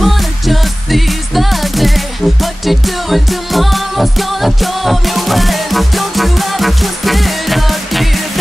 wanna just seize the day? What you doing tomorrow's gonna come your way. Don't you ever consider giving?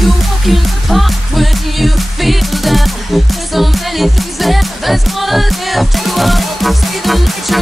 you walk in the park when you feel down. There's so many things there that's gonna lift you up. See the nature.